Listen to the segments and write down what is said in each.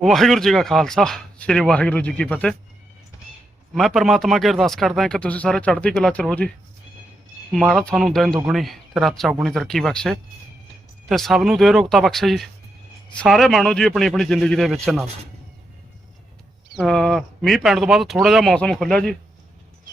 ਵਾਹਿਗੁਰੂ ਜੀ ਕਾ ਖਾਲਸਾ, ਸ੍ਰੀ ਵਾਹਿਗੁਰੂ ਜੀ ਕੀ ਫਤਿਹ। ਮੈਂ ਪਰਮਾਤਮਾ ਅੱਗੇ ਅਰਦਾਸ ਕਰਦਾ ਹਾਂ ਕਿ ਤੁਸੀਂ ਸਾਰੇ ਚੜ੍ਹਦੀ ਕਲਾ ਚ ਰਹੋ ਜੀ। ਮਹਾਰਾਜ ਤੁਹਾਨੂੰ ਦਿਨ ਦੁੱਗਣੀ ਤੇ ਰਾਤ ਚੌਗੁਣੀ ਤਰੱਕੀ ਬਖਸ਼ੇ ਤੇ ਸਭ ਨੂੰ ਦੇ ਰੋਗਤਾ ਬਖਸ਼ੇ ਜੀ। ਸਾਰੇ ਮਾਣੋ ਜੀ ਆਪਣੀ ਆਪਣੀ ਜ਼ਿੰਦਗੀ ਦੇ ਵਿੱਚ ਨਾਲ। ਮੀਂਹ ਪੈਣ ਤੋਂ ਬਾਅਦ ਥੋੜਾ ਜਿਹਾ ਮੌਸਮ ਖੁੱਲਿਆ ਜੀ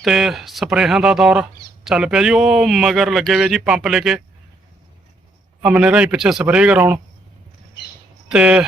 ਤੇ ਸਪਰੇਹਾਂ ਦਾ ਦੌਰ ਚੱਲ ਪਿਆ ਜੀ। ਉਹ ਮਗਰ ਲੱਗੇ ਹੋਏ ਜੀ ਪੰਪ ਲੈ ਕੇ ਅਮਨੇ ਹੀ ਪਿੱਛੇ ਸਪਰੇਅ ਕਰਾਉਣ। ਤੇ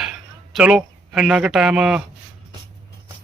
ਚਲੋ ਇੰਨਾ ਕੁ ਟਾਈਮ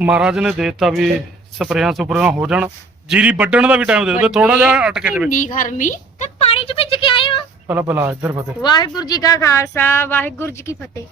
ਮਹਾਰਾਜ ਨੇ ਦੇ ਦਿੱਤਾ ਵੀ ਸਪਰੇਆਂ ਸੁਪਰੇਆਂ ਹੋ ਜਾਣ। ਜੀਰੀ ਵੱਢਣ ਦਾ ਵੀ ਟਾਈਮ ਦੇ ਦਿੱਤਾ ਥੋੜਾ ਜਿਹਾ ਅਟਕੇ ਜਵੇ ਇੰਨੀ ਗਰਮੀ ਤੇ ਪਾਣੀ ਚ ਭਿੱਜ ਕੇ ਆਏ ਹੋ। ਪਹਿਲਾਂ ਬਲਾ ਇੱਧਰ ਫਤਿਹ। ਵਾਹਿਗੁਰੂ ਜੀ ਕਾ ਖਾਲਸਾ ਵਾਹਿਗੁਰੂ ਜੀ ਕੀ ਫਤਿਹ।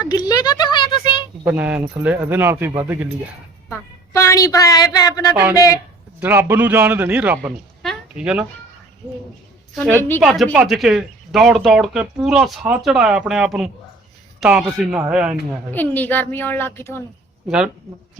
ਆ ਗਿੱਲੇ ਕਾ ਤੇ ਹੋਇਆ ਤੁਸੀਂ? ਬਨੈਣ ਥੱਲੇ ਇਹਦੇ ਨਾਲ ਵੀ ਵੱਧ ਗਿੱਲੀ ਆ। ਪਾ- ਪਾਣੀ ਪਾਇਆ ਹੈ ਪੈਪ ਨਾ ਪਾਣੀ ਥੱਲੇ ਰੱਬ ਨੂੰ ਜਾਣ ਦੇਣੀ ਰੱਬ ਨੂੰ। ਹਾਂ? ਠੀਕ ਹੈ ਨਾ? ਤੁਹਾਨੂੰ ਇੰਨੀ ਇਹ ਭੱਜ ਗਰਮੀ ਭੱਜ ਕੇ ਦੌੜ ਦੌੜ ਕੇ ਪੂਰਾ ਸਾਹ ਚੜਾਇਆ ਆਪਣੇ ਆਪ ਨੂੰ। ਤਾਂ ਪਸੀਨਾ ਹੈ ਐ ਨਹੀਂ ਹੈ। ਇੰਨੀ ਗਰਮੀ ਆਉਣ ਲੱਗ ਗਈ ਤੁਹਾਨੂੰ? ਯਾਰ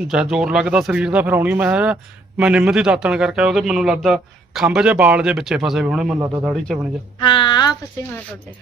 ਜਦ ਜ਼ੋਰ ਲੱਗਦਾ ਸਰੀਰ ਦਾ ਫਿਰ ਆਉਣੀ ਮੈਂ ਕਿਹਾ ਮੈਂ ਨਿੰਮ ਦੀ ਦਾਤਣ ਕਰਕੇ ਉਹਦੇ ਮੈਨੂੰ ਲੱਗਦਾ ਖੰਭ ਜੇ ਬਾਲ ਜੇ ਵਿੱਚੇ ਫਸੇ ਹੋਏ ਹੋਣੇ ਮੈਨੂੰ ਲੱਗਦਾ ਦਾੜੀ ਚ ਬਣ ਜਾ। ਹਾਂ ਫਸੇ ਹੋਏ ਤੁਹਾਡੇ।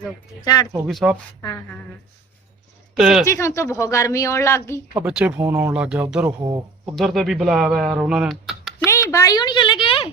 ਲੋਕ ਝਾੜ ਹੋ ਗਈ ਸਾਹਿਬ ਹਾਂ ਹਾਂ ਹਾਂ। ਤੇ ਸੱਚੀ ਤੁਹਾਨੂੰ ਤਾਂ ਬਹੁਤ ਗਰਮੀ ਆਉਣ ਲੱਗ ਗਈ। ਆ ਬੱਚੇ ਫੋਨ ਆਉਣ ਲੱਗ ਗਿਆ ਉਧਰ ਉਹ ਉਧਰ ਤੇ ਵੀ ਬੁਲਾਇਆ ਵਾ ਯਾਰ ਉਹਨਾਂ ਨੇ। ਨਹੀਂ ਬਾਈ ਹੋਣੀ ਚਲੇ ਗਏ?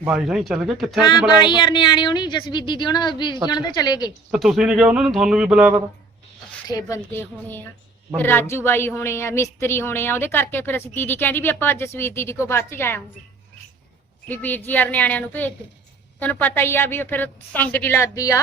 ਬਾਈ ਨਹੀਂ ਚੱਲ ਗਏ ਕਿੱਥੇ ਹਾਂ ਆ ਬਾਈ ਬੁਲਾਇਆ ਯਾਰ ਨਿਆਣੇ ਹੋਣੀ ਜਸਵੀਰ ਦੀਦੀ ਉਹਨਾਂ ਵੀਰ ਜੀ ਉਹਨਾਂ ਦੇ ਚਲੇ ਗਏ। ਤੇ ਤੁਸੀਂ ਨਹੀਂ ਗਏ ਉਹਨਾਂ ਨੇ ਤੁਹਾਨੂੰ ਵੀ ਬੁਲਾਇਆ ਵਾ ਉੱਥੇ ਬੰਦੇ ਹੋਣੇ ਆ ਬੰਦੇ ਰਾਜੂ ਬਾਈ ਹੋਣੇ ਆ ਮਿਸਤਰੀ ਹੋਣੇ ਆ ਉਹਦੇ ਕਰਕੇ ਫਿਰ ਅਸੀਂ ਦੀਦੀ ਕਹਿੰਦੀ ਵੀ ਆਪਾਂ ਜਸਵੀਰ ਦੀਦੀ ਕੋ ਬਾਅਦ ਚ ਜਾ ਆਉਂਗੇ ਵੀ ਵੀਰ ਜੀ ਯਾਰ ਨਿਆਣਿਆਂ ਨੂੰ ਭੇਜ ਦੇ। ਤੈਨੂੰ ਪਤਾ ਹੀ ਆ ਵੀ ਫਿਰ ਸੰਗ ਦੀ ਲੱਗਦੀ ਆ।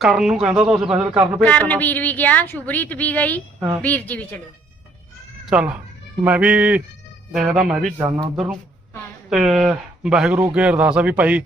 ਕਰਨ ਨੂੰ ਕਹਿੰਦਾ ਤਾਂ ਉਸ ਫਸਲ ਕਰਨ ਭੇਜਤਾ ਨਾ। ਕਰਨਵੀਰ ਵੀ ਗਿਆ ਸ਼ੁਭਰੀਤ ਵੀ ਗਈ ਹਾਂ। ਵੀਰ ਜੀ ਵੀ ਚਲੇ ਚੱਲ ਮੈਂ ਵੀ ਦੇਖਦਾ ਮੈਂ ਵੀ ਜਾਣਾ ਉਧਰ ਨੂੰ। ਹਾਂ ਤੇ ਵਾਹਿਗੁਰੂ ਅੱਗੇ ਅਰਦਾਸ ਆ ਵੀ ਭਾਈ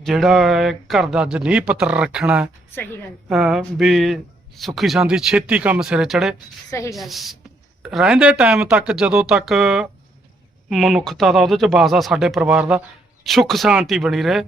ਜਿਹੜਾ ਘਰ ਦਾ ਅੱਜ ਨੀਂਹ ਪੱਤਰ ਰੱਖਣਾ ਹੈ, ਸਹੀ ਗੱਲ। ਵੀ ਸੁੱਖੀ ਸ਼ਾਂਤੀ ਛੇਤੀ ਕੰਮ ਸਿਰੇ ਚੜੇ ਸਹੀ ਗੱਲ। ਰਹਿੰਦੇ ਟਾਈਮ ਤੱਕ ਜਦੋਂ ਤੱਕ ਮਨੁੱਖਤਾ ਦਾ ਉਹਦੇ ਚ ਵਾਸ ਆ ਸਾਡੇ ਪਰਿਵਾਰ ਦਾ ਸੁੱਖ ਸ਼ਾਂਤੀ ਬਣੀ ਰਹੇ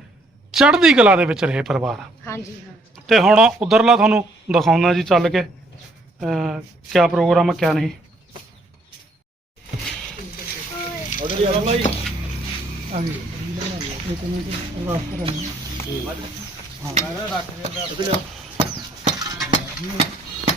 ਚੜ੍ਹਦੀ ਕਲਾ ਦੇ ਵਿੱਚ ਰਹੇ ਪਰਿਵਾਰ। ਹਾਂਜੀ ਹਾਂ। ਤੇ ਹੁਣ ਉਧਰਲਾ ਤੁਹਾਨੂੰ ਦਿਖਾਉਣਾ ਜੀ ਚੱਲ ਕੇ ਅਹ, ਕਿਆ ਪ੍ਰੋਗਰਾਮ ਹੈ ਕਿਆ ਨਹੀਂ।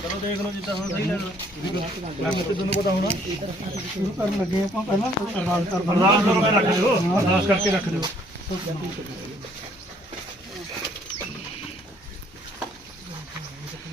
ਚਲੋ ਦੇਖ ਲਓ ਜਿੱਦਾਂ ਹੁਣ ਸਹੀ ਲੱਗਦਾ ਮੈਂ ਤੇ ਤੁਹਾਨੂੰ ਪਤਾ ਹੋਣਾ ਸ਼ੁਰੂ ਕਰਨ ਲੱਗੇ ਆਪਾਂ ਪਹਿਲਾਂ ਅਰਦਾਸ ਕਰ ਅਰਦਾਸ ਕਰੋ ਰੱਖ ਦਿਓ ਅਰਦਾਸ ਕਰਕੇ ਰੱਖ ਦਿਓ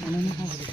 ਲਾਰ ਸਰੇ ਭਗਵਤੀ ਚਾਹੇ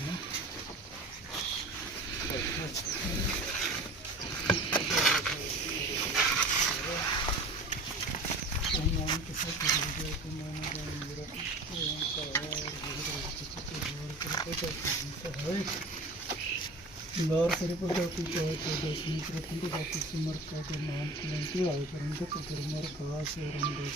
ਤੇ ਦਸਮੀ ਪ੍ਰਥਮ ਤੋਂ ਬਾਕੀ ਸਿਮਰ ਕਾ ਕੇ ਨਾਮ ਕਲੰਤੀ ਆਏ ਕਰਨ ਤੇ ਪੁੱਤਰ ਮਰ ਕਾਸ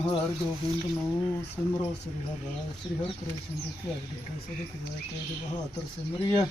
ਹਰ ਗੋਬਿੰਦ ਨੂੰ ਸਿਮਰੋ ਸ੍ਰੀ ਹਰਿ ਸ੍ਰੀ ਹਰਿ ਕ੍ਰਿਸ਼ਨ ਜੀ ਧਿਆਇ ਦਿੱਤਾ ਸਦੇ ਕਿਵਾ ਤੇ ਬਹਾਦਰ ਸਿਮਰਿਆ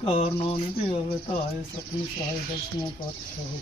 ਕਾਰ ਨਾਮ ਨਿਧਿ ਆਵੇ ਧਾਏ ਸਤਿ ਸਹਾਇ ਦਸਵਾਂ ਪਾਤਸ਼ਾਹ।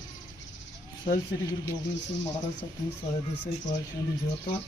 ਸਤ ਸ੍ਰੀ ਗੁਰੂ ਗੋਬਿੰਦ ਸਿੰਘ ਮਹਾਰਾਜ ਸਤਿ ਸਹਾਇ ਦੇ ਸੇ ਪਾਤਸ਼ਾਹ ਦੀ ਜੋਤਾ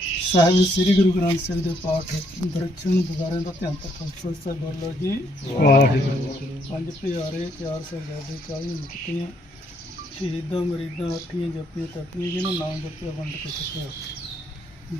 ਸਾਹਿਬ ਸ੍ਰੀ ਗੁਰੂ ਗ੍ਰੰਥ ਸਾਹਿਬ ਦੇ ਪਾਠ ਦਰਸ਼ਨ ਦੁਆਰਿਆਂ ਦਾ ਧਿਆਨ ਤੱਕ ਸੰਸਾ ਬੋਲੋ ਜੀ। ਵਾਹਿਗੁਰੂ ਪੰਜ ਪਿਆਰੇ ਚਾਰ ਸਾਹਿਬਾਦੇ ਚਾਲੀ ਮੁਕਤੀਆਂ ਸ਼ਹੀਦਾਂ ਮਰੀਦਾਂ ਅੱਠੀਆਂ ਜਪੀਆਂ ਤਪੀਆਂ ਜਿਹਨਾਂ ਨਾਮ ਜਪਿਆ ਵੰਡ ਕੇ ਸਕਿਆ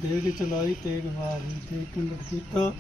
ਦੇਗ ਚਲਾਈ ਤੇਗ ਵਾਹੀ ਤੇ ਕੰਗੜ ਕੀਤਾ।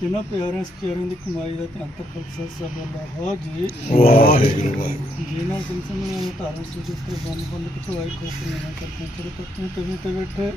ਜਿਨ੍ਹਾਂ ਪਿਆਰਿਆਂ ਸਚਿਆਰਿਆਂ ਦੀ ਕਮਾਈ ਦਾ ਧਿਆਨ ਤੱਕ ਸੰਸਾ ਬੋਲੋ ਹੋ ਜੀ। ਵਾਹਿਗੁਰੂ ਜਿਨ੍ਹਾਂ ਸੰਸਮਨਾਂ ਨੂੰ ਧਾਰਨ ਸੁਜਿਤ ਬੰਦ ਬੰਦ ਕਚਵਾਈ ਖੋਪਰੀਆਂ ਨਾਲ ਕਰਕੇ ਚੜੇ ਤਵੇ ਤੇ ਬੈਠੇ।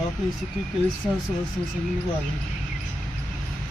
ਆਪ ਹੀ ਸਿੱਖੀ ਕੇਸਾਂ ਸਵਸਾਂ ਸੰਗ ਨਿਭਾਵੇ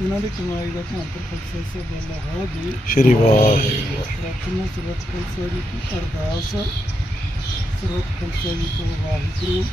ਇਹਨਾਂ ਦੀ ਕਮਾਈ ਦਾ ਧਿਆਨ ਪਰ ਫਲਸੇ ਸੇ ਬੋਲਾ ਹੋ ਜੀ ਸ਼੍ਰੀ ਵਾਹਿਗੁਰੂ। ਪ੍ਰਾਰਥਨਾ ਸਰਵਤ ਫਲਸੇ ਜੀ ਕੀ ਅਰਦਾਸ ਸਰਵਤ ਫਲਸੇ ਜੀ ਕੋ ਵਾਹਿਗੁਰੂ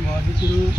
ਵਾਹਿਗੁਰੂ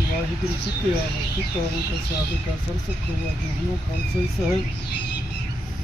ਵਾਹਿਗੁਰੂ ਸਿੱਖਿਆ ਵਸਤੂ ਕਾਰਨ ਕਾ ਸਾਧੂ ਕਾ ਸਰਸ ਖੋਵਾ ਜੀ ਖਾਲਸੇ ਸਾਹਿਬ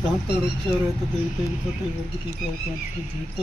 ਤਾਂ ਤਾਂ ਰੱਖਿਆ ਰਹਿਤ ਦੇ ਤੇ ਫਤਿਹ ਵਰਗ ਕੀ ਕਾ ਕੰਠ ਜੀਤ।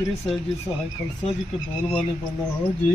ਸ੍ਰੀ ਸਾਹਿਬ ਜੀ ਸਹਾਇ ਖਾਲਸਾ ਜੀ ਕੇ ਬੋਲ ਵਾਲੇ ਬੋਲਾ ਹੋ ਜੀ।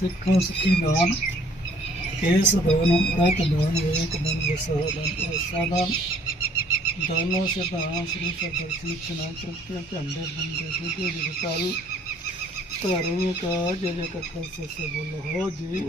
ਸਿੱਖਾਂ ਸਿੱਖੀ ਦਾਨ ਕੇਸ ਦਾਨ ਰਾਤ ਦਾਨ ਵੇਕ ਦਾਨ ਵਸਾ ਦਾਨ ਪ੍ਰਸਾ ਦਾਨ ਦਾਨੋ ਸੇ ਦਾਨ ਸ੍ਰੀ ਸਰਦਰਸ਼ਨ ਚਨਾ ਤਰੱਕੀਆਂ ਝੰਡੇ ਬੰਦੇ ਸੁਧੇ ਜੀ ਤਾਰੂ ਧਰਮ ਕਾ ਜੈ ਜੈ ਕਥਾ ਸੇ ਬੋਲ ਹੋ ਜੀ।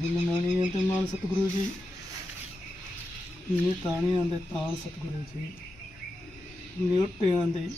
ਹਿੰਮਣੀ ਅੰਤ ਮਾਨ ਸਤਿਗੁਰੂ ਜੀ। ਇਹ ਤਾਣੀਆਂ ਦੇ ਤਾਣ ਸਤਿਗੁਰੂ ਜੀ। ਨਿਉਟਿਆਂ ਦੇ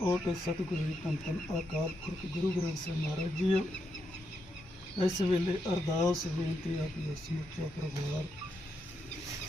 ਓਟ ਸਤਿਗੁਰੂ ਜੀ ਧੰਨ ਧੰਨ ਅਕਾਲ ਪੁਰਖ ਗੁਰੂ ਗ੍ਰੰਥ ਸਾਹਿਬ ਮਹਾਰਾਜ ਜੀ ਇਸ ਵੇਲੇ ਅਰਦਾਸ ਬੇਨਤੀ ਆਪ ਜੀ ਦਾ ਸਮੁੱਚਾ ਪਰਿਵਾਰ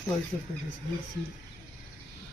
ਭਾਈ ਸਾਹਿਬ ਜਸਵੀਰ ਸਿੰਘ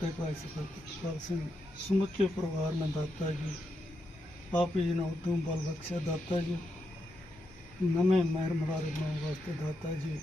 ਤੇ ਭਾਈ ਸਾਹਿਬ ਕਰ ਸਿੰਘ ਸਮੁੱਚੇ ਪਰਿਵਾਰ ਨਾਲ ਦਾਤਾ ਜੀ ਆਪ ਜੀ ਨੂੰ ਉਦਮ ਬਲ ਬਖਸ਼ਿਆ ਦਾਤਾ ਜੀ ਨਵੇਂ ਮਹਿਰ ਮੁਬਾਰਕ ਬਣਾਉਣ ਵਾਸਤੇ ਦਾਤਾ ਜੀ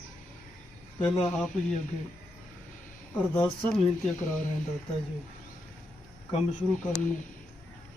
ਪਹਿਲਾਂ ਆਪ ਜੀ ਅੱਗੇ ਅਰਦਾਸਾਂ ਬੇਨਤੀਆਂ ਕਰਾ ਰਹੇ ਹਾਂ ਦਾਤਾ ਜੀ ਕੰਮ ਸ਼ੁਰੂ ਕਰਨ ਨੂੰ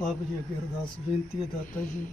ਆਪ ਜੀ ਅੱਗੇ ਅਰਦਾਸ ਬੇਨਤੀ ਹੈ, ਦਾਤਾ ਜੀ,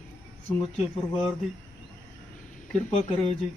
ਸਮੁੱਚੇ ਪਰਿਵਾਰ ਦੀ ਕਿਰਪਾ ਕਰਿਓ ਜੀ।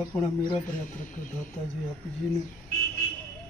ਆਪਣਾ ਮੇਰਾ ਪ੍ਰਯਤ ਰੱਖੋ, ਦਾਤਾ ਜੀ, ਆਪ ਜੀ ਨੇ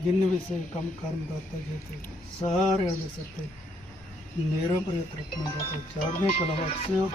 ਜਿੰਨੇ ਵੀ ਸੇ ਕੰਮ ਕਰਨ ਦਾਤਾ ਜੀ ਤੇ ਸਾਰਿਆਂ ਦੇ ਸਿਰ ਤੇ ਮੇਰਾ ਪ੍ਰਯਤ ਰੱਖਣਾ ਦਾਤਾ ਚਾੜਨੇ ਕਲਾ ਬਖਸ਼ਿਓ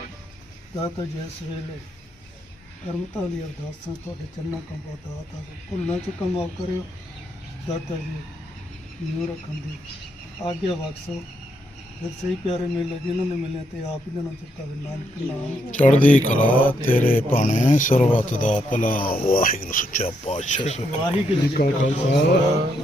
ਦਾਤਾ ਜੀ, ਇਸ ਵੇਲੇ ਕਰਮਤਾ ਦੀ ਅਰਦਾਸਾਂ ਤੁਹਾਡੇ ਚੰਨਾ ਕੰਬਾ ਦਾਤਾ ਭੁੱਲਾਂ 'ਚ ਮਾਫ ਕਰਿਓ। ਦਾਤਾ ਜੀ, ਨਿਉ ਰੱਖਣ ਦੀ ਆਗਿਆ ਬਖਸ਼ੋ ਸਹੀ ਪਿਆਰੇ ਮੇਲੇ ਜਿਨ੍ਹਾਂ ਨੇ ਮਿਲਿਆ ਤੇ ਆਪ ਹੀ ਨਾਲ ਚਿੱਤਾ ਦੇ ਨਾਨਕ ਨਾਮ ਚੜ੍ਹਦੀ ਕਲਾ ਤੇਰੇ ਭਾਣੇ ਸਰਬੱਤ ਦਾ ਭਲਾ ਵਾਹਿਗੁਰੂ ਸੱਚਾ ਪਾਤਸ਼ਾਹ ਸੁਖ ਵਾਹਿਗੁਰੂ ਜੀ ਕਾ ਖਾਲਸਾ।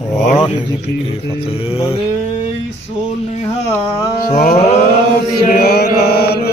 ਵਾਹਿਗੁਰੂ ਜੀ ਕੀ ਫਤਿਹ। ਬਲੇ ਸੋ ਨਿਹਾਲ ਸਤਿ ਸ੍ਰੀ ਅਕਾਲ।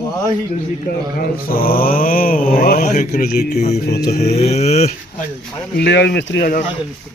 ਵਾਹਿਗੁਰੂ ਜੀ ਕਾ ਖਾਲਸਾ। ਵਾਹਿਗੁਰੂ ਜੀ ਕੀ ਫਤਿਹ। ਆ ਜਾਓ ਜੀ ਲਿਆ ਮਿਸਤਰੀ ਆ ਜਾ ਆ ਜਾਓ ਮਿਸਤਰੀ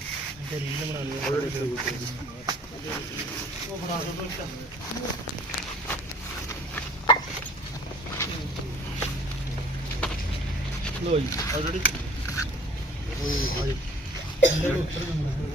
ਲੋ ਜੀ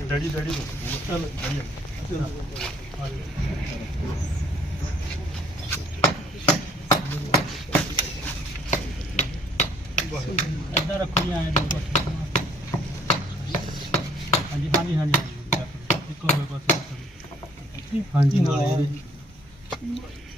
ਡੈਡੀ ਡੈਡੀ ਚਲੋ ਚਲੋ ਰੱਖੋ ਜੀ ਆਏ ਦੋ ਪਾਸੇ ਹਾਂਜੀ ਹਾਂਜੀ ਹਾਂਜੀ। ਇੱਕੋ ਹੋਏ ਪਾਸੇ ਰੱਖੋ ਹਾਂਜੀ ਨਾਲ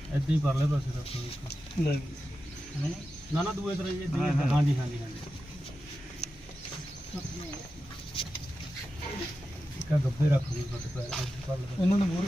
ਇੱਦਾਂ ਹੀ ਪਰਲੇ ਪਾਸੇ ਰੱਖੋ ਇੱਕ। ਨਹੀਂ। ਨਾ ਨਾ ਦੂਏ ਤਰ੍ਹਾਂ ਜੀ ਇੱਦਾਂ ਹੀ ਏਦਾਂ। ਹਾਂਜੀ ਹਾਂਜੀ ਹਾਂਜੀ। ਕਾ ਗੱਬੇ ਰੱਖ ਦਿਓ ਤੁਹਾਡੇ ਪੈਰ ਇੱਥੇ ਪਰਲੇ ਪਾਸੇ। ਇਹਨਾਂ ਨੂੰ ਬੋਲ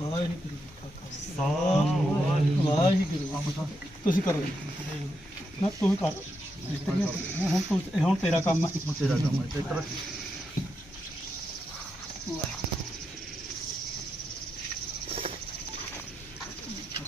ਵਾਹਿਗੁਰੂ ਜੀ ਕਾ ਖਾਲਸਾ ਵਾਹਿਗੁਰੂ। ਤੁਸੀਂ ਕਰੋ ਜੀ। ਨਾ ਤੂੰ ਵੀ ਕਰ। ਮਿਸਤਰੀ। ਹੁਣ ਤੂੰ ਹੁਣ ਤੇਰਾ ਕੰਮ ਹੈ। ਤੇਰਾ ਕੰਮ ਹੈ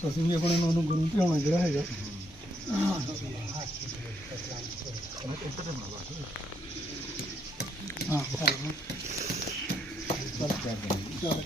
ਅਸੀਂ ਵੀ ਆਪਣੇ ਨੂੰ ਗੁਰੂ ਧਿਆਉਣਾ ਜਿਹੜਾ ਹੈਗਾ। ਹਾਂ ਹਾਂ। ਚਲ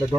ਲੱਡੂ। ਡੱਬਾ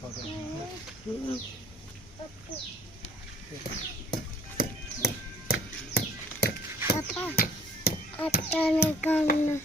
Papa, atana kanna.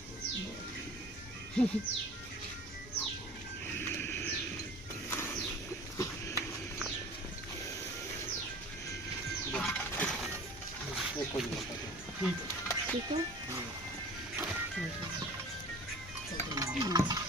Sika?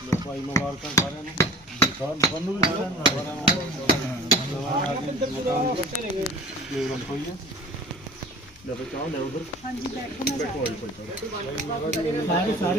Lepa ima varkan karena.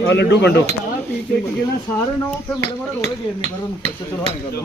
ਆ ਲੱਡੂ ਵੰਡੋ। ਚਾਹ ਪੀ ਕੇ ਕੀ ਕਹਿਣਾ ਸਾਰੇ ਨਾ ਉੱਥੇ ਮੜੇ ਮੜੇ ਰੋੜੇ ਗੇਰ ਨਹੀਂ ਕਰਨ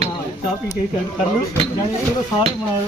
ਹਾਂ ਚਾਹ ਪੀ ਕੇ ਕਰ ਕਰ ਲਓ ਜਾਨੇ ਇਹ ਤਾਂ ਸਾਰੇ ਬਣਾਓ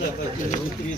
ਚੱਲੀ ਜੀ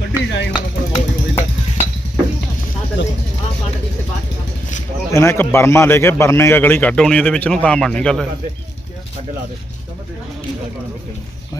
ਕੱਢੀ ਜਾਈ ਹੁਣ ਕੋਲ ਹੋ ਜੋ ਵੇਲਾ ਇਹਨਾਂ ਇੱਕ ਬਰਮਾ ਲੈ ਕੇ ਬਰਮੇ ਦਾ ਗਲੀ ਕੱਢ ਹੋਣੀ, ਇਹਦੇ ਵਿੱਚ ਨੂੰ ਤਾਂ ਬਣਨੀ ਗੱਲ ਕੱਢ ਲਾ ਦੇ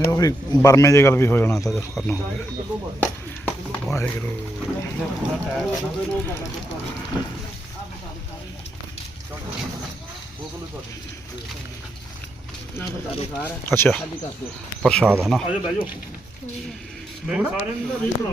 ਉਹ ਵੀ ਬਰਮੇ ਦੀ ਗੱਲ ਵੀ ਹੋ ਜਾਣਾ ਤਾਂ ਕਰਨਾ ਹੋਵੇ। ਵਾਹਿਗੁਰੂ। ਅੱਛਾ। ਪ੍ਰਸ਼ਾਦ ਹੈ ਨਾ। ਆਜੋ ਬਹਿ ਜਾਓ। ਮੈਂ ਸਾਰਿਆਂ ਨੂੰ ਤਾਂ ਨਹੀਂ ਬਣਾ।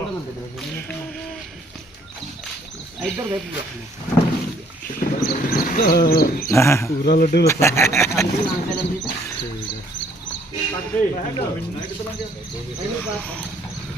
ਪੂਰਾ ਲੱਡੂ ਲੱਤਾ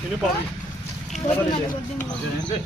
ਇਹਨੂੰ ਪਾ। ਦੇ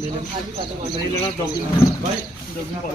ਨਹੀਂ ਲੈਣਾ ਡੌਗੀ ਬਾਈ ਡੌਗੀ ਨੂੰ ਪਾ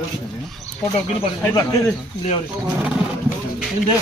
ਉਹ ਡੌਗੀ ਨੂੰ ਪਾ ਇਹ ਰੱਖ ਦੇ ਲੈ ਆਓ ਇਹਨੂੰ ਦੇ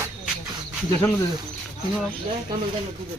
ਜਸ਼ਨ ਨੂੰ ਦੇ ਦੇ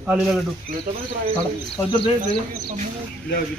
ਆ- ਲੈ ਲੈ ਲੱਡੂ ਫੜ, ਦੇ ਦੇ ਦੇ। ਲਿਆਓ ਜੀ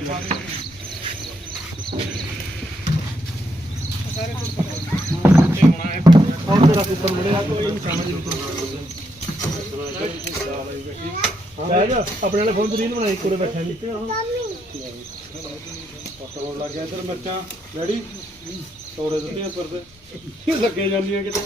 ਹੋਰ ਤੇਰਾ ਕੁੱਕਰ ਮਿਲੇਗਾ ਕੋਈ ਨਹੀਂ ਸ਼ਾਮ ਦੀ ਆਪਣੇ ਵਾਲੇ ਫੋਨ ਤੇ ਰੀਲ ਬਣਾਈ ਕੋਲੇ ਬੈਠਾ ਨਹੀਂ ਤੋੜ ਲੱਗ ਗਿਆ। ਇਧਰ ਮਿਰਚਾਂ ਡੈਡੀ ਤੋੜੇ ਦਿੱਤੀਆਂ ਪਰ ਤੇ। ਲੱਗੇ ਜਾਂਦੀਆਂ ਕਿਤੇ।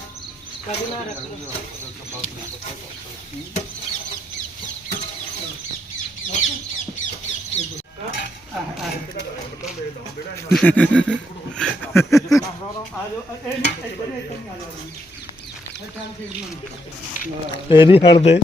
ਇਹ ਨਹੀਂ ਹਟਦੇ।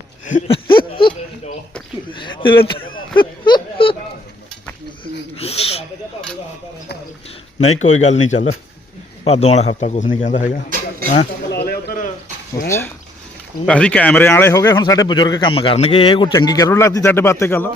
ਨਹੀਂ, ਕੋਈ ਗੱਲ ਨਹੀਂ, ਚੱਲ। ਭਾਦੋਂ ਵਾਲਾ ਹਫਤਾ ਕੁਝ ਨਹੀਂ ਕਹਿੰਦਾ ਹੈਗਾ। ਹਾਂ? ਲਾ ਲਿਆ ਉਧਰ ਅਸੀਂ ਕੈਮਰੇ ਵਾਲੇ ਹੋ ਗਏ, ਹੁਣ ਸਾਡੇ ਬਜ਼ੁਰਗ ਕੰਮ ਕਰਨਗੇ। ਇਹ ਕੋਈ ਚੰਗੀ ਕਰੋ ਲੱਗਦੀ ਸਾਡੇ ਬਾਤੇ ਗੱਲ।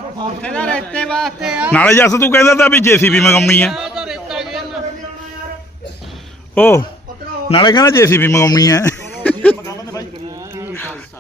ਨਾਲੇ ਜੱਸ, ਤੂੰ ਕਹਿੰਦਾ ਤਾਂ ਵੀ ਜੀਸੀਬੀ ਮੰਗਾਉਣੀ ਆ। ਉਹ ਨਾਲੇ ਕਹਿੰਦਾ ਜੀਸੀਬੀ ਮੰਗਾਉਣੀ ਆ।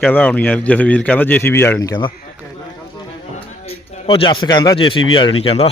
ਕਹਿੰਦਾ ਆਉਣੀ ਆ, ਜਸਵੀਰ ਕਹਿੰਦਾ ਜੀਸੀਬੀ ਆ ਜਾਣੀ ਕਹਿੰਦਾ। ਉਹ ਜੱਸ ਕਹਿੰਦਾ ਜੀਸੀਬੀ ਆ ਜਾਣੀ ਕਹਿੰਦਾ।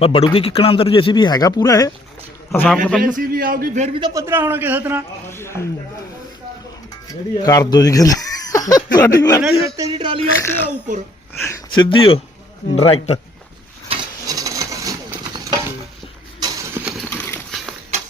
ਪਰ ਬੜੂਗੀ ਕਿੱਕਣਾ ਅੰਦਰ ਜੀਸੀਬੀ ਹੈਗਾ ਪੂਰਾ ਇਹ? ਹਿਸਾਬ ਕਿਤਾਬ ਸੀ ਵੀ ਆਉਗੀ ਫਿਰ ਵੀ ਤਾਂ ਪੱਧਰਾ ਹੋਣਾ ਕਿਸੇ ਤਰ੍ਹਾਂ। ਕਰ ਦੋ ਜੀ ਕਹਿੰਦਾ ਤੁਹਾਡੀ ਮਰਜ਼ੀ। ਦੀ ਟਰਾਲੀ ਉੱਤੇ ਆ ਉੱਪਰ। ਸਿੱਧੀ ਹੋ ਡਾਇਰੈਕਟ।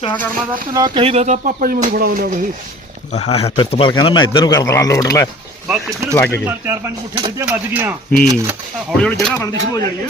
ਕਿਆ ਕਰਨਾ ਦਾ ਤੇ ਨਾ ਕਹੀ ਦੇ ਤਾਂ ਪਾਪਾ ਜੀ ਮੈਨੂੰ ਫੜਾ ਦੋ ਲਿਆ ਤੁਸੀਂ। ਹਾਂ ਫਿਰ ਤੋਂ ਬਾਅਦ ਕਹਿੰਦਾ ਮੈਂ ਇੱਧਰ ਨੂੰ ਕਰ ਦਵਾਂ ਲੋਡ ਲੈ। ਬਸ ਕਿੱਧਰ ਲੱਗ ਗਏ। ਚਾਰ ਪੰਜ ਪੁੱਠੇ ਸਿੱਧੇ ਵੱਜ ਗਈਆਂ। ਹੂੰ। ਹੌਲੀ ਹੌਲੀ ਜਗ੍ਹਾ ਬਣਦੀ ਸ਼ੁਰੂ ਹੋ ਜਾਣੀ ਹੈ।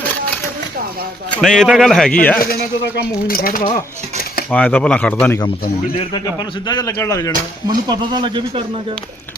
ਨਹੀਂ ਇਹ ਤਾਂ ਗੱਲ ਹੈਗੀ ਆ। ਦੇਣਾ ਤਾਂ ਕੰਮ ਹੋਈ ਨਹੀਂ ਖੜਦਾ। ਹਾਂ ਇਹ ਤਾਂ ਭਲਾ ਖੜਦਾ ਨਹੀਂ ਕੰਮ ਤਾਂ ਵੀ ਦੇਰ ਤੱਕ ਆਪਾਂ ਨੂੰ ਸਿੱਧਾ ਜਿਹਾ ਲੱਗਣ ਲੱਗ ਜਾਣਾ। ਮੈਨੂੰ ਪਤਾ ਤਾਂ ਲੱਗੇ ਵੀ ਕਰਨਾ ਕਿਆ।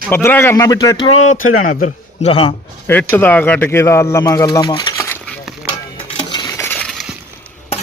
ਪੱਧਰਾ ਕਰਨਾ ਵੀ ਟਰੈਕਟਰ ਉਹ ਉੱਥੇ ਜਾਣਾ ਇੱਧਰ। ਗਾਹਾਂ ਇੱਟ ਦਾ ਕੱਟ ਕੇ ਦਾ ਲਮਾ ਗੱਲਾਮਾ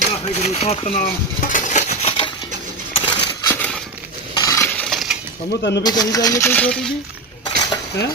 ਵਾਹਿਗੁਰੂ ਸਤਨਾਮ। ਕੰਮ ਤੈਨੂੰ ਵੀ ਕਹੀ ਜਾਈਏ ਕੋਈ ਛੋਟੀ ਜੀ ਹੈ?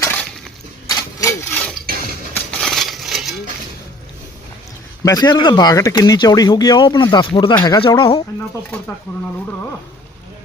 ਵੈਸੇ ਯਾਰ ਇਹਦਾ ਬਾਗਟ ਕਿੰਨੀ ਚੌੜੀ ਹੋ ਗਈ ਆ ਉਹ ਆਪਣਾ 10 ਫੁੱਟ ਦਾ ਹੈਗਾ ਚੌੜਾ ਉਹ। ਇੰਨਾ ਤਾਂ ਉੱਪਰ ਤੱਕ ਹੋਣਾ ਲੋਡਰ।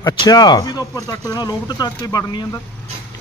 ਅੱਛਾ। ਵੀ ਤਾਂ ਉੱਪਰ ਤੱਕ ਹੋਣਾ ਲੋਡ ਤੱਕ ਕੇ ਵੜਨੀ ਅੰਦਰ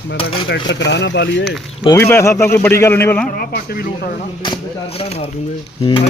ਮੈਂ ਤਾਂ ਕਹਿੰਦਾ ਟਰੈਕਟਰ ਕਰਾ ਨਾ ਪਾ ਲਈਏ ਉਹ ਵੀ ਪੈ ਸਕਦਾ ਕੋਈ ਬੜੀ ਗੱਲ ਨਹੀਂ ਭਲਾ ਕਰਾ ਪਾ ਕੇ ਵੀ ਲੋਡ ਆ ਜਾਣਾ। ਚਾਰ ਗਰਾ ਮਾਰ ਦੂੰਗੇ।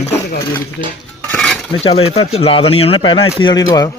ਤਾਂ ਲਗਾ ਦਿਓ ਵਿੱਚ ਤੇ। ਨਹੀਂ ਚੱਲ ਇਹ ਤਾਂ ਲਾ ਦੇਣੀ ਉਹਨੇ ਪਹਿਲਾਂ ਇੱਥੇ ਵਾਲੀ ਲਵਾ।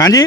ਹਾਂਜੀ?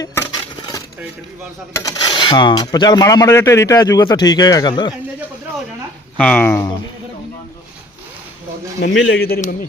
ਹਾਂ ਪਰ ਚੱਲ ਮਾੜਾ ਮਾੜਾ ਜਿਹਾ ਢੇਰੀ ਢਹਿ ਜਾਊਗਾ ਤਾਂ ਠੀਕ ਹੈ ਇਹ ਗੱਲ। ਇੰਨੇ ਜਿਹਾ ਪੱਧਰਾ ਹੋ ਜਾਣਾ। ਹਾਂ। ਮੰਮੀ ਲੈ ਗਈ ਤੇਰੀ ਮੰਮੀ।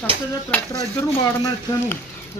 ਕੱਤੇ ਦਾ ਟਰੈਕਟਰ ਇੱਧਰ ਨੂੰ ਮਾਰਨਾ ਇੱਥੇ ਨੂੰ।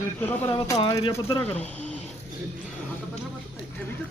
ਰੇਤੇ ਦਾ ਭਰਾਵਾ ਤਾਂ ਏਰੀਆ ਪੱਧਰਾ ਕਰੋ।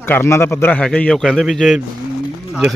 ਕਰਨਾ ਤਾਂ ਪੱਧਰਾ ਹੈਗਾ ਹੀ ਆ ਉਹ ਕਹਿੰਦੇ ਵੀ ਜੇ ਜਿਸ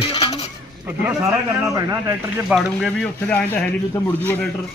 ਪੱਧਰਾ ਸਾਰਾ ਕਰਨਾ ਪੈਣਾ ਟਰੈਕਟਰ ਜੇ ਬਾੜੂਗੇ ਵੀ ਉੱਥੇ ਤਾਂ ਐਂ ਤਾਂ ਹੈ ਨਹੀਂ ਵੀ ਉੱਥੇ ਮੁੜ ਜੂਗਾ ਟਰੈਕਟਰ।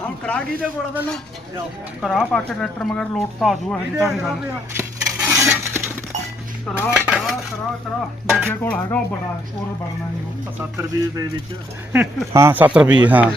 ਹੁਣ ਕਰਾ ਕੀ ਤੇ ਕੋਲ ਪਹਿਲਾਂ? ਕਰਾ ਪਾ ਕੇ ਟਰੈਕਟਰ ਮਗਰ ਲੋਟ ਤਾਂ ਆ ਜੂਗਾ ਹਜੇ ਤਾਂ ਨਹੀਂ ਗੱਲ। ਕਰਾ ਕਰਾ ਕਰਾ ਕਰਾ। ਦੂਜੇ ਕੋਲ ਹੈਗਾ ਉਹ ਬੜਾ ਹੋਰ ਬਣਨਾ ਨਹੀਂ ਉਹ। 70 ਰੁਪਏ ਦੇ ਵਿੱਚ। ਹਾਂ 7 ਰੁਪਏ ਹਾਂ।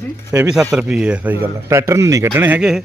ਸੀ? ਇਹ ਵੀ 7 ਰੁਪਏ ਹੈ ਸਹੀ ਗੱਲ ਆ। ਟਰੈਕਟਰ ਨੇ ਨਹੀਂ ਕੱਢਣੇ ਹੈਗੇ ਇਹ।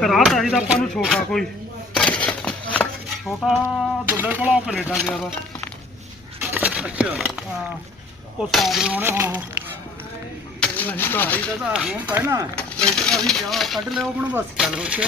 ਕਰਾ ਚਾਹੀਦਾ ਆਪਾਂ ਨੂੰ ਛੋਟਾ ਕੋਈ। ਛੋਟਾ ਦੁੱਲੇ ਕੋਲ ਉਹ ਕੈਨੇਡਾ ਗਿਆ ਵਾ। ਅੱਛਾ। ਹਾਂ ਉਹ ਸੌਂ ਗਏ ਹੋਣੇ ਹੁਣ ਉਹ। ਨਹੀਂ ਤਾਂ ਹੁਣ ਪਹਿਲਾਂ ਟਰੈਕਟਰ ਅਸੀਂ ਕਿਹਾ ਕੱਢ ਲਿਓ ਆਪਣਾ ਬਸ ਚੱਲ ਹੋ ਕੇ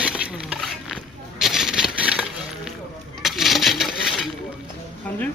ਹਾਂਜੀ?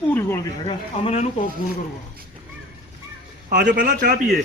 ਪੂਰੀ ਕੋਲ ਵੀ ਹੈਗਾ। ਅਮਨ ਇਹਨੂੰ ਕੋ ਫੋਨ ਕਰੂਗਾ। ਆਜੋ ਪਹਿਲਾਂ ਚਾਹ ਪੀਏ।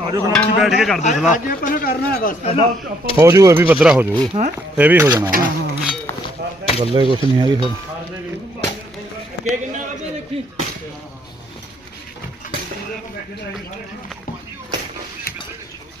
ਆਜੋ ਫਿਰ ਅਸੀਂ ਬੈਠ ਕੇ ਕਰਦੇ ਸਲਾਹ। ਅੱਜ ਆਪਾਂ ਨੂੰ ਕਰਨਾ ਹੈ ਬਸ ਪਹਿਲਾਂ। ਆਪਾਂ ਹੋ ਜੂ ਇਹ ਵੀ ਪੱਧਰਾ ਹੋ ਜੂ। ਹਾਂ? ਇਹ ਵੀ ਹੋ ਜਾਣਾ। ਬੱਲੇ ਕੁਛ ਨਹੀਂ ਹੈਗੀ ਫਿਰ।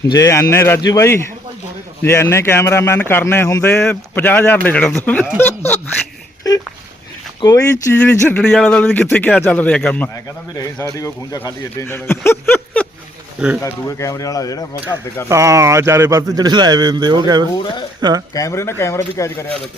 ਜੇ ਐਨੇ ਰਾਜੂ ਬਾਈ ਜੇ ਐਨੇ ਕੈਮਰਾਮੈਨ ਕਰਨੇ ਹੁੰਦੇ 50000 ਲੈ ਤੂੰ। ਕੋਈ ਚੀਜ਼ ਨਹੀਂ ਛੱਡਣੀ ਵਾਲਾ ਤਾਂ ਕਿੱਥੇ ਕਿਆ ਚੱਲ ਰਿਹਾ ਕੰਮ। ਮੈਂ ਕਹਿੰਦਾ ਵੀ ਰਹੀ ਸਾਡੀ ਕੋਈ ਖੂੰਜਾ ਖਾਲੀ ਏਡੇ ਇੰਨਾ ਲੱਗਦਾ ਦੂਏ ਕੈਮਰੇ ਵਾਲਾ ਜਿਹੜਾ ਆਪਣਾ ਘਰ ਦੇ ਕਰਦਾ ਹਾਂ ਚਾਰੇ ਪਾਸੇ ਜਿਹੜੇ ਲਾਏ ਹੋਏ ਹੁੰਦੇ ਉਹ ਕੈਮਰੇ। ਕੈਮਰੇ ਨਾਲ ਕੈਮਰਾ ਵੀ ਕੈਚ ਕਰਿਆ ਵਿੱਚ।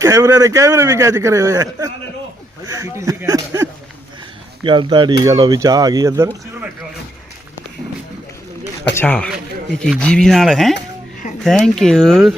ਕੈਮਰੇ ਨੇ ਕੈਮਰੇ ਵੀ ਕੈਚ ਕਰੇ ਹੋਏ ਆ। ਗੱਲ ਤਾਂ ਠੀਕ ਆ ਲੋ ਵੀ ਚਾਹ ਆ ਗਈ ਇੱਧਰ। ਅੱਛਾ, ਇਹ ਚੀਜ਼ੀ ਵੀ ਨਾਲ ਹੈ। ਥੈਂਕ ਯੂ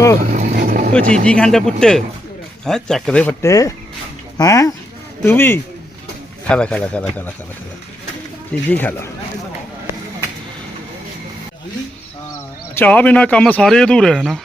ਉਹ ਉਹ ਚੀਜ਼ੀ ਖਾਂਦਾ ਪੁੱਤ। ਹੈ, ਚੱਕ ਦੇ ਫੱਟੇ। ਹਾਂ, ਤੂੰ ਵੀ? ਖਾ ਲੈ ਖਾ ਲੈ ਖਾ ਲੈ ਖਾ ਲੈ ਖਾ ਲੈ ਚੀਜ਼ੀ ਖਾ ਲੈ। ਚਾਹ ਬਿਨਾ ਕੰਮ ਸਾਰੇ ਅਧੂਰੇ ਆ ਨਾ।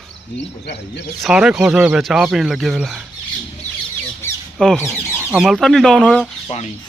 ਸਾਰੇ ਖੁਸ਼ ਹੋਏ ਪਏ ਚਾਹ ਪੀਣ ਲੱਗੇ ਵੇਲੇ। ਓਹ ਅਮਲ ਤਾਂ ਨਹੀਂ ਡਾਊਨ ਹੋਇਆ? ਪਾਣੀ।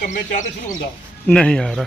ਕੰਮੇ ਚਾਹ ਤੇ ਸ਼ੁਰੂ ਹੁੰਦਾ। ਨਹੀਂ ਯਾਰ।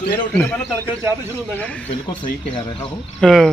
ਸਵੇਰੇ ਉੱਠ ਕੇ ਪਹਿਲਾਂ ਤੜਕੇ ਚਾਹ ਤੇ ਸ਼ੁਰੂ ਹੁੰਦਾ ਕੰਮ ਬਿਲਕੁਲ ਸਹੀ ਕਿਹਾ ਰਿਹਾ ਉਹ।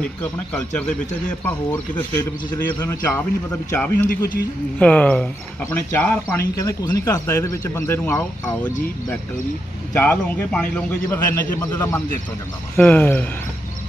ਇੱਕ ਆਪਣੇ ਕਲਚਰ ਦੇ ਵਿੱਚ ਜੇ ਆਪਾਂ ਹੋਰ ਕਿਤੇ ਸਟੇਟ ਵਿੱਚ ਚਲੇ ਜਾਂਦੇ ਚਾਹ ਵੀ ਨਹੀਂ ਪਤਾ ਵੀ ਚਾਹ ਵੀ ਹੁੰਦੀ ਕੋਈ ਚੀਜ਼। ਹਾਂ, ਆਪਣੇ ਚਾਹ ਪਾਣੀ ਕਹਿੰਦੇ ਕੁਝ ਨਹੀਂ ਘਸਦਾ ਇਹਦੇ ਵਿੱਚ ਬੰਦੇ ਨੂੰ ਆਓ ਆਓ ਜੀ ਬੈਠੋ ਜੀ। ਚਾਹ ਲਓਗੇ ਪਾਣੀ ਲਓਗੇ ਜੀ ਬਸ ਇੰਨੇ ਚ ਬੰਦੇ ਦਾ ਮਨ ਹੋ ਜਾਂਦਾ ਵਾ। ਹਾਂ,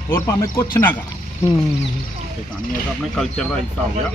ਹੋਰ ਭਾਵੇਂ ਕੁਛ ਨਾ ਕਰ ਹੂੰ, ਤੇ ਕਹਾਣੀ ਇਹ ਤਾਂ ਆਪਣੇ ਕਲਚਰ ਦਾ ਹਿੱਸਾ ਹੋ ਗਿਆ।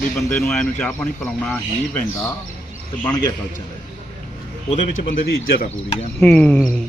ਵੀ ਬੰਦੇ ਨੂੰ ਐ ਨੂੰ ਚਾਹ ਪਾਣੀ ਪਿਲਾਉਣਾ ਹੀ ਪੈਂਦਾ ਤੇ ਬਣ ਗਿਆ ਕਲਚਰ ਉਹਦੇ ਵਿੱਚ ਬੰਦੇ ਦੀ ਇੱਜ਼ਤ ਆ ਪੂਰੀ ਆ ਹੂੰ।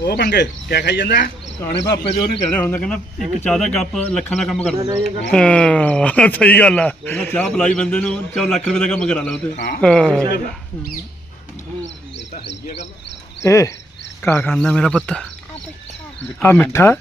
ਉਹ ਪੰਗੇ ਕਿਆ ਖਾਈ ਜਾਂਦਾ? ਕਾਣੇ ਭਾਪੇ ਦੇ ਉਹਨੇ ਕਹਿਣਾ ਹੁੰਦਾ ਕਹਿੰਦਾ ਇੱਕ ਚਾਹ ਦਾ ਕੱਪ ਲੱਖਾਂ ਦਾ ਕੰਮ ਕਰ ਦਿੰਦਾ ਹਾਂ, ਸਹੀ ਗੱਲ ਆ। ਕਹਿੰਦਾ ਚਾਹ ਪਲਾਈ ਬੰਦੇ ਨੂੰ ਚਾਹ ਲੱਖ ਰੁਪਏ ਦਾ ਕੰਮ ਕਰਾ ਲਓ ਤੇ। ਹਾਂ। ਇਹ ਕਾ ਖਾਂਦਾ ਮੇਰਾ ਪੁੱਤ। ਆ ਮਿੱਠਾ।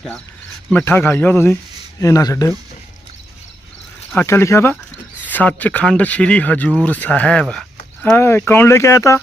ਮਿੱਠਾ ਖਾਈਓ ਤੁਸੀਂ ਇਹ ਨਾ ਛੱਡਿਓ। ਆ ਕਿਆ ਲਿਖਿਆ ਵਾ? ਸੱਚਖੰਡ ਸ੍ਰੀ ਹਜੂਰ ਸਾਹਿਬ। ਹਾਂ ਕੌਣ ਲੈ ਕੇ ਆਇਆ ਤਾ?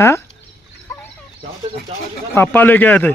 ਹੈ? ਆਪਾਂ ਲੈ ਕੇ ਆਏ ਤੇ।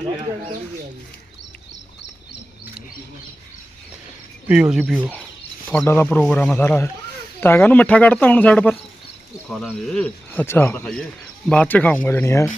ਪੀਓ ਜੀ ਪੀਓ। ਤੁਹਾਡਾ ਦਾ ਪ੍ਰੋਗਰਾਮ ਹੈ ਸਾਰਾ। ਤਾਂ ਕਾਹਨੂੰ ਮਿੱਠਾ ਕੱਢਤਾ ਹੁਣ ਸਾਈਡ ਪਰ? ਖਾ ਲਾਂਗੇ। ਅੱਛਾ। ਬਾਅਦ ਚ ਖਾਊਂਗਾ ਜਣੀ ਹੈ।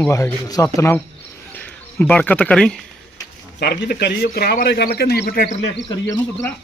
ਵਾਹਿਗੁਰੂ ਸਤਨਾਮ। ਬਰਕਤ ਕਰੀ। ਸਰਬਜੀਤ ਕਰੀ ਉਹ ਕਰਾ ਬਾਰੇ ਗੱਲ ਕਿ ਨਹੀਂ? ਫਿਰ ਟਰੈਕਟਰ ਲਿਆ ਕੇ ਕਰੀਏ ਉਹਨੂੰ ਕਿੱਧਰਾ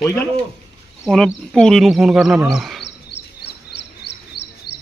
ਕੋਈ ਗੱਲ ਉਹਨੇ ਪੂਰੀ ਨੂੰ ਫੋਨ ਕਰਨਾ ਪੈਣਾ।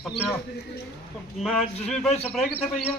ਅੱਛਾ। ਮੈਂ ਜਸਵੀਰ ਭਾਈ ਸਪਰੇਅ ਕਿੱਥੇ ਪਈ ਆ?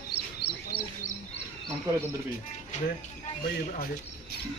ਅੰਕਲ ਅੰਦਰ ਵੀ ਬਈ ਆ ਗਏ।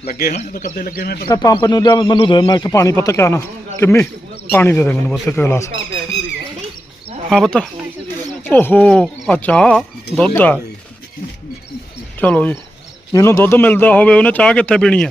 ਲੱਗੇ ਹੋਏ ਤਾਂ ਕੱਦੇ ਲੱਗੇ ਮੈਂ ਤਾਂ ਪੰਪ ਨੂੰ ਲਿਆ ਮੈਨੂੰ ਦੇ ਮੈਂ ਕਿ ਪਾਣੀ ਪਤਾ ਕਿਆ ਨਾ। ਕਿੰਮੀ ਪਾਣੀ ਦੇ ਦੇ ਮੈਨੂੰ ਪੁੱਤ ਇੱਕ ਗਲਾਸ। ਹਾਂ ਪੁੱਤ। ਓਹੋ ਚਾਹ ਦੁੱਧ ਆ ਚਲੋ ਜੀ ਜਿਹਨੂੰ ਦੁੱਧ ਮਿਲਦਾ ਹੋਵੇ ਉਹਨੇ ਚਾਹ ਕਿੱਥੇ ਪੀਣੀ ਆ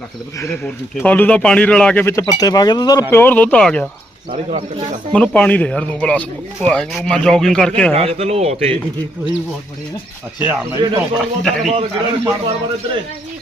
ਲੱਖ ਦੇ ਜਿਹੜੇ ਹੋਰ ਝੂਠੇ ਥਾਲੂ ਦਾ ਪਾਣੀ ਰਲਾ ਕੇ ਵਿੱਚ ਪੱਤੇ ਪਾ ਕੇ ਤੇ ਸਰ ਪਿਓਰ ਦੁੱਧ ਆ ਗਿਆ। ਸਾਰੇ ਗਲਾਸ ਕੱਟੇ ਕਰ ਮੈਨੂੰ ਪਾਣੀ ਦੇ ਯਾਰ ਦੋ ਗਲਾਸ। ਵਾਹਿਗੁਰੂ ਮੈਂ ਜੋਗਿੰਗ ਕਰਕੇ ਆਇਆ। ਅੱਜ ਤਾਂ ਲੋ ਤੇ। ਤੁਸੀਂ ਬਹੁਤ ਬੜੇ ਆ ਅੱਛਾ ਮੈਂ ਵੀ ਪਾਉਂ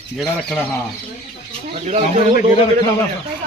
ਜਿਹੜਾ ਰੱਖਣਾ ਹਾਂ। ਜਿਹੜਾ ਰੱਖਣਾ ਵਾ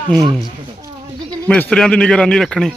ਹੂੰ। ਮਿਸਤਰੀਆਂ ਦੀ ਨਿਗਰਾਨੀ ਰੱਖਣੀ।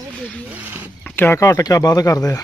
ਕਿਆ ਘਾਟ ਕਿਆ ਬਾਤ ਕਰਦੇ ਆ।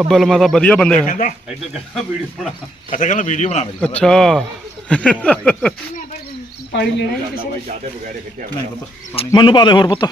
ਅੱਬਲ ਮੈਂ ਤਾਂ ਵਧੀਆ ਬੰਦੇ ਆ। ਕਹਿੰਦਾ ਇੱਧਰ ਕਹਿੰਦਾ ਵੀਡੀਓ ਬਣਾ ਅੱਛਾ ਕਹਿੰਦਾ ਵੀਡੀਓ ਬਣਾ ਮੇਰੀ। ਅੱਛਾ। ਬਾਈ ਜਿਆਦੇ ਬਗੈਰੇ ਖਿੱਚਿਆ ਨਹੀਂ ਪੁੱਤ ਪਾਣੀ ਮੈਨੂੰ ਪਾ ਦੇ ਹੋਰ ਪੁੱਤ।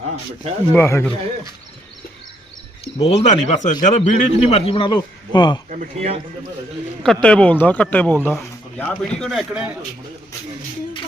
ਹਾਂ ਮਿੱਠਾ ਵਾਹਿਗੁਰੂ। ਬੋਲਦਾ ਨਹੀਂ ਬਸ ਕਹਿੰਦਾ ਵੀਡੀਓ ਜਿੰਨੀ ਮਰਜ਼ੀ ਬਣਾ ਲਓ। ਹਾਂ। ਮਿੱਠੀਆਂ। ਕੱਟੇ ਬੋਲਦਾ ਕੱਟੇ ਬੋਲਦਾ। ਜਾਂ ਵੀਡੀਓ ਨੇ ਐਕਣੇ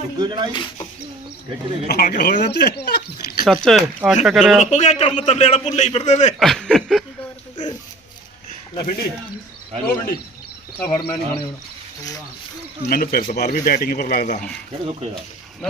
ਦੁੱਗੂ ਜਣਾਈ ਆ ਕੇ ਹੋਇਆ ਤੇ। ਚਾਚੇ ਆ ਕਿਆ ਕਰਿਆ। ਹੋ ਗਿਆ ਕੰਮ ਤੱਲੇ ਵਾਲਾ ਭੁੱਲੇ ਹੀ ਫਿਰਦੇ ਤੇ। ਲੈ ਫਿੰਡੀ ਉਹ ਫਿੰਡੀ ਆ ਫੜ ਮੈਂ ਨਹੀਂ ਖਾਣੇ ਹੁਣ। ਮੈਨੂੰ ਫਿਰ ਬਾਅਦ ਵੀ ਡਾਈਟਿੰਗ ਪਰ ਲੱਗਦਾ। ਹਾਂ ਕਿਹੜੇ ਸੁੱਕੇ ਆ?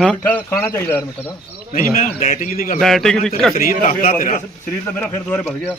ਹਾਂ। ਮਿੱਠਾ ਖਾਣਾ ਚਾਹੀਦਾ ਯਾਰ ਮਿੱਠਾ ਤਾਂ। ਨਹੀਂ ਮੈਂ ਡਾਈਟਿੰਗ ਦੀ ਗੱਲ Dieting ਦੀ ਤੇਰਾ ਸਰੀਰ ਦੱਸਦਾ ਤੇਰਾ। ਸਰੀਰ ਤਾਂ ਮੇਰਾ ਫਿਰ ਦੁਬਾਰੇ ਵੱਧ ਗਿਆ।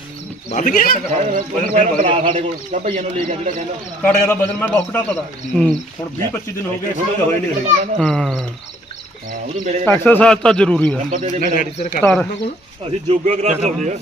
ਵੱਧ ਗਿਆ? ਵਜ਼ਨ ਫਿਰ ਵੱਧ ਗਿਆ। ਸਾਡੇ ਕੋਲ। ਤਾਂ ਭਈਆ ਨੂੰ ਲੈ ਗਿਆ ਜਿਹੜਾ ਕਹਿੰਦਾ। ਘਟ ਗਿਆ ਤਾਂ ਵਜ਼ਨ ਮੈਂ ਬਹੁਤ ਘਟਾਤਾ ਤਾ। ਹੂੰ। ਹੁਣ 20 25 ਦਿਨ ਹੋ ਗਏ ਇਸ ਹੋਏ ਨਹੀਂ ਰਹੇ ਹਾਂ। ਹਾਂ। ਉਹਨੂੰ ਮੇਰੇ ਐਕਸਰਸਾਈਜ਼ ਤਾਂ ਜ਼ਰੂਰੀ ਆ ਅਸੀਂ ਯੋਗਾ ਕਲਾਸ ਲਾਉਂਦੇ ਆ।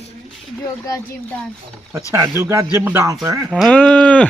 ਯੋਗਾ ਜਿਮ ਡਾਂਸ ਅੱਛਾ ਜੋਗਾ ਜਿਮ ਡਾਂਸ ਹੈ। ਹਾਂ।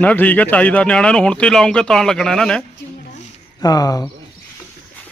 ਨਾ ਠੀਕ ਹੈ ਚਾਹੀਦਾ ਨਿਆਣਿਆਂ ਨੂੰ ਹੁਣ ਤੇ ਲਾਉਂਗੇ ਤਾਂ ਲੱਗਣਾ ਇਹਨਾਂ ਨੇ। ਹਾਂ।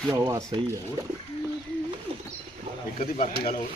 ਯੋ ਆ ਸਹੀ ਹੈ ਇੱਕ ਦੀ ਬਾਕੀ ਗੱਲ ਹੋਰ।